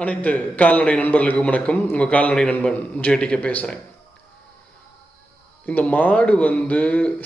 அனைத்து கால்நடை நண்பர்களுக்கும் வணக்கம். உங்கள் கால்நடை நண்பன் ஜேடிக்கு பேசுகிறேன் இந்த மாடு வந்து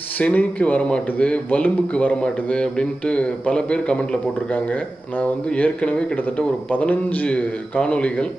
சினைக்கு வரமாட்டுது வலும்புக்கு வரமாட்டுது அப்படின்ட்டு பல பேர் கமெண்ட்டில் போட்டிருக்காங்க. நான் வந்து ஏற்கனவே கிட்டத்தட்ட ஒரு பதினஞ்சு காணொளிகள்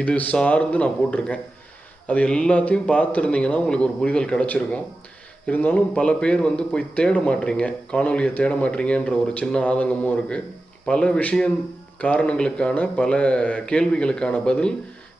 இது சார்ந்து நான் போட்டிருக்கேன். அது எல்லாத்தையும் பார்த்துருந்தீங்கன்னா உங்களுக்கு ஒரு புரிதல் கிடச்சிருக்கும். இருந்தாலும் பல பேர் வந்து போய் தேட மாட்டீங்க. காணொலியை தேட மாட்டீங்கன்ற ஒரு சின்ன ஆதங்கமும் இருக்குது பல விஷயம் காரணங்களுக்கான பல கேள்விகளுக்கான பதில்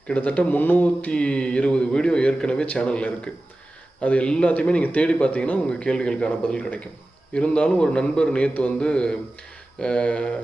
கிட்டத்தட்ட முந்நூற்றி இருபது வீடியோ ஏற்கனவே சேனலில் இருக்குது அது எல்லாத்தையுமே நீங்கள் தேடி பார்த்தீங்கன்னா உங்கள் கேள்விகளுக்கான பதில் கிடைக்கும். இருந்தாலும் ஒரு நண்பர் நேற்று வந்து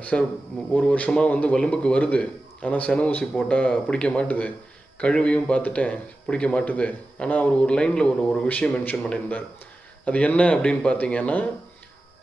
சார் ஒரு வருஷமாக வந்து வலும்புக்கு வருது. ஆனால் சென ஊசி போட்டால் பிடிக்க மாட்டுது. கழுவியும் பார்த்துட்டேன் பிடிக்க மாட்டுது. ஆனால் அவர் ஒரு லைனில் ஒரு ஒரு விஷயம் மென்ஷன் பண்ணியிருந்தார். அது என்ன அப்படின்னு பார்த்தீங்கன்னா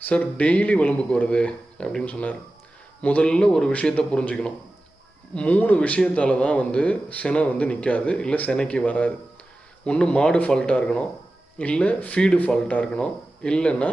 சார் டெய்லி வலும்புக்கு வருது அப்படின்னு சொன்னார். முதல்ல ஒரு விஷயத்தை புரிஞ்சுக்கணும். மூணு விஷயத்தால் தான் வந்து செனை வந்து நிற்காது இல்லை செனைக்கு வராது. ஒன்று மாடு ஃபால்ட்டாக இருக்கணும் இல்லை ஃபீடு ஃபால்ட்டாக இருக்கணும் இல்லைன்னா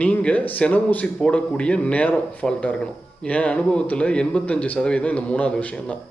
நீங்கள் செனை ஊசி போடக்கூடிய நேரம் ஃபால்ட்டாக இருக்கணும். என் அனுபவத்தில் எண்பத்தஞ்சு சதவீதம் இந்த மூணாவது விஷயந்தான்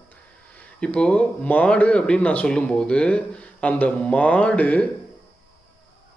இப்போது மாடு அப்படின்னு நான் சொல்லும்போது அந்த மாடு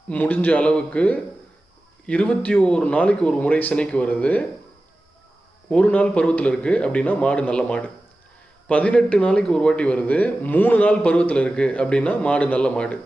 முடிஞ்ச அளவுக்கு இருபத்தி ஓரு நாளைக்கு ஒரு முறை சினைக்கு வருது ஒரு நாள் பருவத்தில் இருக்குது அப்படின்னா மாடு நல்ல மாடு. பதினெட்டு நாளைக்கு ஒரு வாட்டி வருது மூணு நாள் பருவத்தில் இருக்குது அப்படின்னா மாடு நல்ல மாடு.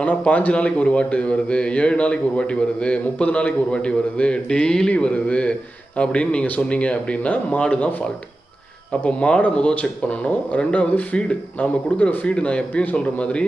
ஆனால் பாஞ்சு நாளைக்கு ஒரு வாட்டி வருது ஏழு நாளைக்கு ஒரு வாட்டி வருது முப்பது நாளைக்கு ஒரு வாட்டி வருது டெய்லி வருது அப்படின்னு நீங்கள் சொன்னீங்க அப்படின்னா மாடு தான் ஃபால்ட் அப்போ மாடை முதல் செக் பண்ணணும். ரெண்டாவது ஃபீடு நாம் கொடுக்குற ஃபீடு நான் எப்பயும் சொல்கிற மாதிரி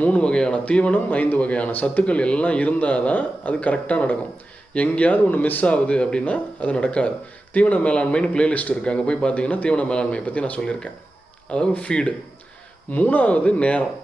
மூணு வகையான தீவனம் ஐந்து வகையான சத்துக்கள் எல்லாம் இருந்தால் தான் அது கரெக்டாக நடக்கும். எங்கேயாவது ஒன்று மிஸ் ஆகுது அப்படின்னா அது நடக்காது. தீவன மேலாண்மைன்னு பிளேலிஸ்ட் இருக்குது அங்கே போய் பார்த்தீங்கன்னா தீவன மேலாண்மையை பற்றி நான் சொல்லியிருக்கேன். அதாவது ஃபீடு மூணாவது நேரம்.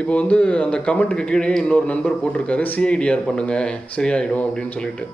இப்போ வந்து அந்த கமெண்ட்டுக்கு கீழே இன்னொரு நண்பர் போட்டிருக்காரு. சிஐடிஆர் பண்ணுங்கள் சரியாயிடும் அப்படின்னு சொல்லிட்டு.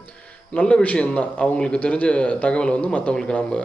நல்ல விஷயந்தான் அவங்களுக்கு தெரிஞ்ச தகவலை வந்து மற்றவங்களுக்கு நம்ம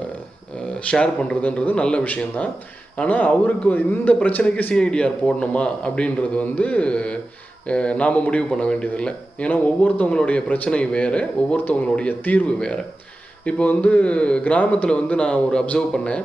ஷேர் பண்ணுறதுன்றது நல்ல விஷயந்தான் ஆனால் அவருக்கு இந்த பிரச்சனைக்கு சிஐடிஆர் போடணுமா அப்படின்றது வந்து நாம் முடிவு பண்ண வேண்டியதில்லை. ஏன்னா ஒவ்வொருத்தவங்களுடைய பிரச்சனை வேறு ஒவ்வொருத்தவங்களுடைய தீர்வு வேறு. இப்போ வந்து கிராமத்தில் வந்து நான் ஒரு அப்சர்வ் பண்ணேன்.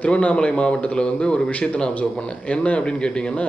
திருவண்ணாமலை மாவட்டத்தில் வந்து ஒரு விஷயத்தை நான் அப்சர்வ் பண்ணேன். என்ன அப்படின்னு கேட்டிங்கன்னா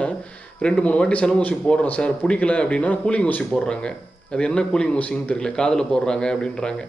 ரெண்டு மூணு வாட்டி சென ஊசி போடுறோம் சார். பிடிக்கல அப்படின்னா கூலிங் ஊசி போடுறாங்க. அது என்ன கூலிங் ஊசின்னு தெரியல. காதில் போடுறாங்க அப்படின்றாங்க.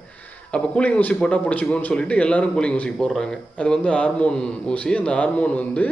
அப்போ கூலிங் ஊசி போட்டால் பிடிச்சிக்கும்னு சொல்லிட்டு எல்லாரும் கூலிங் ஊசி போடுறாங்க. அது வந்து ஹார்மோன் ஊசி. அந்த ஹார்மோன் வந்து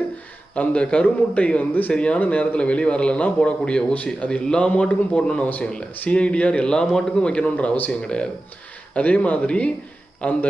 அந்த கருமுட்டை வந்து சரியான நேரத்தில் வெளியே வரலைன்னா போடக்கூடிய ஊசி. அது எல்லா மாட்டுக்கும் போடணும்னு அவசியம் இல்லை. சிஐடிஆர் எல்லா மாட்டுக்கும் வைக்கணுன்ற அவசியம் கிடையாது. அதே மாதிரி அந்த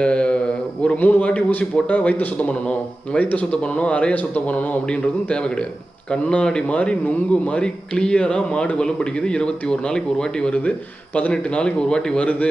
ஒரு மூணு வாட்டி ஊசி போட்டால் வயிற்ற சுத்தம் பண்ணணும். வயிற்ற சுத்தம் பண்ணணும் அறைய சுத்தம் பண்ணணும் அப்படின்றதும் தேவை கிடையாது. கண்ணாடி மாதிரி நுங்கு மாதிரி கிளியராக மாடு வலுப்படிக்குது இருபத்தி ஒரு நாளைக்கு ஒரு வாட்டி வருது. பதினெட்டு நாளைக்கு ஒரு வாட்டி வருது.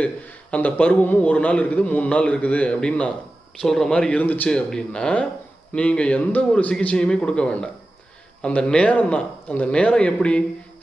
அந்த பருவமும் ஒரு நாள் இருக்குது மூணு நாள் இருக்குது அப்படின்னு நான் சொல்கிற மாதிரி இருந்துச்சு அப்படின்னா நீங்கள் எந்த ஒரு சிகிச்சையுமே கொடுக்க வேண்டாம். அந்த நேரம் தான். அந்த நேரம் எப்படி?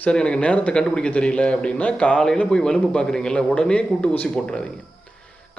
சார் எனக்கு நேரத்தை கண்டுபிடிக்க தெரியல அப்படின்னா காலையில் போய் வலுப்பு பார்க்குறீங்கல்ல உடனே கூட்டு ஊசி போட்டுறாதீங்க.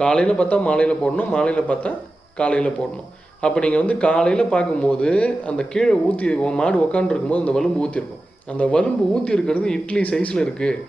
காலையில் பார்த்தா மாலையில் போடணும் மாலையில் பார்த்தா காலையில் போடணும். அப்போ நீங்கள் வந்து காலையில் பார்க்கும்போது அந்த கீழே ஊற்றி மாடு உக்காந்துருக்கும் போது அந்த வலும்பு ஊற்றிருக்கும் அந்த வலும்பு ஊற்றி இருக்கிறது இட்லி சைஸில் இருக்குது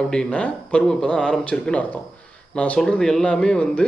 அப்படின்னா பருவம் இப்போ தான் ஆரம்பிச்சிருக்குன்னு அர்த்தம். நான் சொல்கிறது எல்லாமே வந்து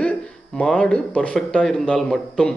மாடு பர்ஃபெக்டாக இருந்தால் மட்டும்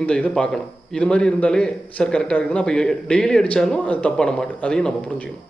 இந்த இதை பார்க்கணும். இது மாதிரி இருந்தாலே சார் கரெக்டாக இருக்குதுன்னா அப்போ டெய்லி அடித்தாலும் அது தப்பான மாடு. அதையும் நம்ம புரிஞ்சுக்கணும்.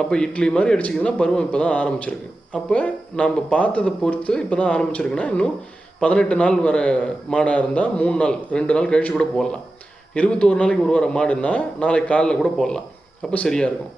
அப்போ இட்லி மாதிரி அடிச்சிக்கிதுன்னா பருவம் இப்போ தான் ஆரம்பிச்சிருக்கு. அப்போ நம்ம பார்த்ததை பொறுத்து இப்போ தான் ஆரம்பிச்சிருக்குன்னா இன்னும் பதினெட்டு நாள் வர மாடாக இருந்தால் மூணு நாள் ரெண்டு நாள் கழித்து கூட போடலாம். இருபத்தோரு நாளைக்கு ஒரு வர மாடுன்னா நாளைக்கு காலைல கூட போடலாம். அப்போ சரியாக இருக்கும்.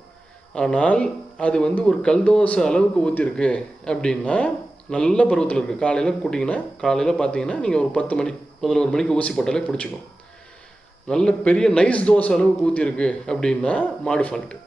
ஆனால் அது வந்து ஒரு கல்தோசை அளவுக்கு ஊற்றிருக்கு அப்படின்னா நல்ல பருவத்தில் இருக்குது காலையில் கூட்டிங்கன்னா காலையில் பார்த்தீங்கன்னா நீங்கள் ஒரு பத்து மணி பதினோரு மணிக்கு ஊசி போட்டாலே பிடிச்சிக்கும். நல்ல பெரிய நைஸ் தோசை அளவுக்கு ஊற்றிருக்கு அப்படின்னா மாடு ஃபால்ட்டு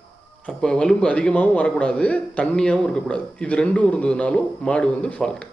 அப்போ வலும்பு அதிகமாகவும் வரக்கூடாது தண்ணியாகவும் இருக்கக்கூடாது. இது ரெண்டும் இருந்ததுனாலும் மாடு வந்து ஃபால்ட்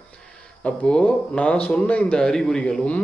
அப்போது நான் சொன்ன இந்த அறிகுறிகளும்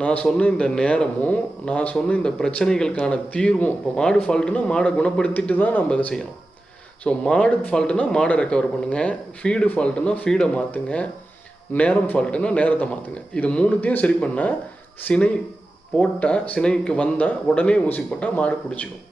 நான் சொன்ன இந்த நேரமும் நான் சொன்ன இந்த பிரச்சனைகளுக்கான தீர்வும் இப்போ மாடு ஃபால்ட்டுனா மாடை குணப்படுத்திட்டு தான் நம்ம இதை செய்யணும். ஸோ மாடு ஃபால்ட்டுனா மாடை ரெக்கவர் பண்ணுங்கள் ஃபீடு ஃபால்ட்டுனா ஃபீடை மாற்றுங்க நேரம் ஃபால்ட்டுனா நேரத்தை மாற்றுங்க இது மூணுத்தையும் சரி பண்ணால் சினை போட்டால் சினைக்கு வந்தால் உடனே ஊசி போட்டால் மாடு பிடிச்சிக்கும்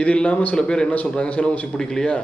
இது இல்லாமல் சில பேர் என்ன சொல்கிறாங்க சினை பிடிக்கலையா?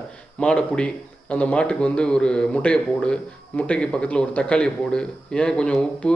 மாடைப்பிடி அந்த மாட்டுக்கு வந்து ஒரு முட்டையை போடு. முட்டைக்கு பக்கத்தில் ஒரு தக்காளியை போடு. ஏன் கொஞ்சம் உப்பு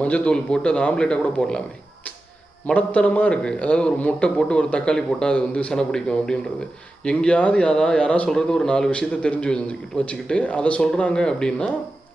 மஞ்சத்தூள் போட்டு அது ஆம்லேட்டாக கூட போடலாமே. மடத்தனமாக இருக்குது அதாவது ஒரு முட்டை போட்டு ஒரு தக்காளி போட்டால் அது வந்து செனை பிடிக்கும் அப்படின்றது. எங்கேயாவது யாரா யாராவது சொல்கிறது ஒரு நாலு விஷயத்த தெரிஞ்சு வச்சுக்கிட்டு வச்சுக்கிட்டு அதை சொல்கிறாங்க அப்படின்னா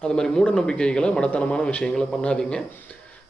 அது மாதிரி மூட நம்பிக்கைகளை மடத்தனமான விஷயங்களை பண்ணாதீங்க.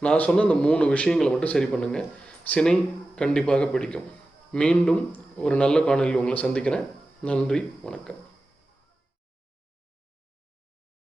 நான் சொன்ன அந்த மூணு விஷயங்களை மட்டும் சரி பண்ணுங்கள் சினை கண்டிப்பாக பிடிக்கும். மீண்டும் ஒரு நல்ல காணொலியில் உங்களை சந்திக்கிறேன். நன்றி வணக்கம்.